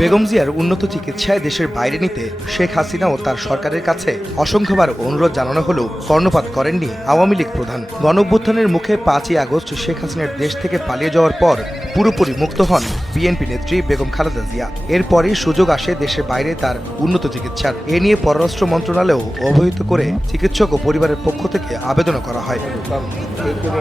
বেগম জিয়ার উন্নত চিকিৎসায় দেশের বাইরে নিতে শেখ হাসিনা ও তার সরকারের কাছে অসংখ্যবার অনুরোধ জানানো হলেও কর্ণপাত করেননি আওয়ামী লীগ প্রধান। গণঅভ্যুত্থানের মুখে পাঁচই আগস্ট শেখ হাসিনার দেশ থেকে পালিয়ে যাওয়ার পর পুরোপুরি মুক্ত হন বিএনপি নেত্রী বেগম খালেদা জিয়া। এরপরই সুযোগ আসে দেশের বাইরে তার উন্নত চিকিৎসার। এ নিয়ে পররাষ্ট্র মন্ত্রণালয়েও অবহিত করে চিকিৎসক ও পরিবারের পক্ষ থেকে আবেদন করা হয়।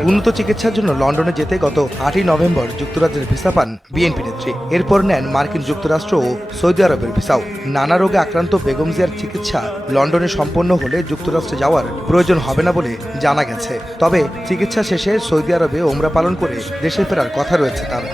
উন্নত চিকিৎসার জন্য লন্ডনে যেতে গত আটই নভেম্বর যুক্তরাজ্যের ভিসা পান বিএনপি নেত্রী। এরপর নেন মার্কিন যুক্তরাষ্ট্র ও সৌদি আরবের ভিসাও। নানা রোগে আক্রান্ত বেগম জিয়ার চিকিৎসা লন্ডনে সম্পন্ন হলে যুক্তরাষ্ট্রে যাওয়ার প্রয়োজন হবে না বলে জানা গেছে। তবে চিকিৎসা শেষে সৌদি আরবে ওমরা পালন করে দেশে ফেরার কথা রয়েছে তার।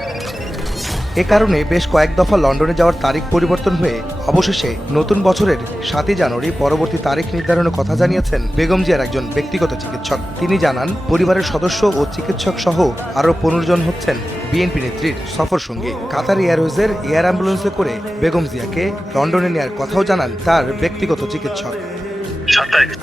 এ কারণে বেশ কয়েক দফা লন্ডনে যাওয়ার তারিখ পরিবর্তন হয়ে অবশেষে নতুন বছরের সাতই জানুয়ারি পরবর্তী তারিখ নির্ধারণের কথা জানিয়েছেন বেগম জিয়ার একজন ব্যক্তিগত চিকিৎসক। তিনি জানান, পরিবারের সদস্য ও চিকিৎসক সহ আরও পনেরো জন হচ্ছেন বিএনপি নেত্রীর সফর সঙ্গী কাতার এয়ারওয়েজের এয়ার অ্যাম্বুলেন্সে করে বেগম জিয়াকে লন্ডনে নেয়ার কথাও জানান তার ব্যক্তিগত চিকিৎসক।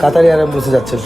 কাতার এয়ার অ্যাম্বুলেন্সে যাচ্ছেন।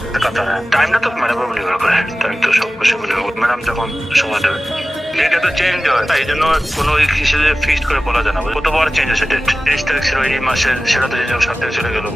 টাইমটা তো ম্যাডাম উপর নির্ভর করে টাইম তো সব কিছু ম্যাডাম যখন সময় দেবে ডেটে তো চেঞ্জ হয়। এই জন্য কোনো হিসেবে ফিক্সড করে বলা যায় না। কতবার চেঞ্জ আছে ডেট তেইশ তারিখ ছিল এই মাসের সেটা তো যে সাত তারিখ চলে গেল।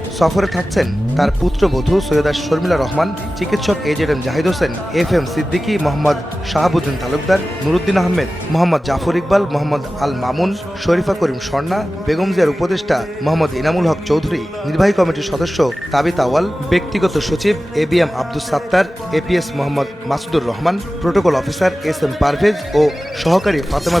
সফরে থাকছেন তার পুত্রবধূ সৈয়দা শর্মিলা রহমান, চিকিৎসক A Z M Zahid Hossain F M Siddiqui Mohammad Shahabuddin Talukdar, Nuruddin Ahmed, Mohammad Jafar Iqbal, Mohammad Al Mamun, Sharifa Karim Swarna, Begum জিয়ার উপদেষ্টা মোহাম্মদ ইনামুল হক চৌধুরী, নির্বাহী কমিটির সদস্য তাবিত আওয়াল ব্যক্তিগত সচিব A B M Abdul Sattar APS Mohammad Masudur Rahman, protocol officer S M Parvez ও সহকারী ফাতেমা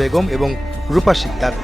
বেগম এবং রূপা শিকদার।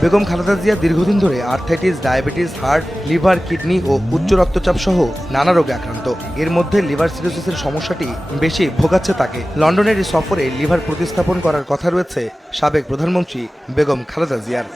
বেগম খালেদা জিয়া দীর্ঘদিন ধরে arthritis diabetes heart liver kidney ও উচ্চ রক্তচাপ সহ নানা রোগে আক্রান্ত। এর মধ্যে লিভার সিরোসিসের সমস্যাটি বেশি ভোগাচ্ছে তাকে। লন্ডনের এই সফরে লিভার প্রতিস্থাপন করার কথা রয়েছে সাবেক প্রধানমন্ত্রী বেগম খালেদা জিয়ার।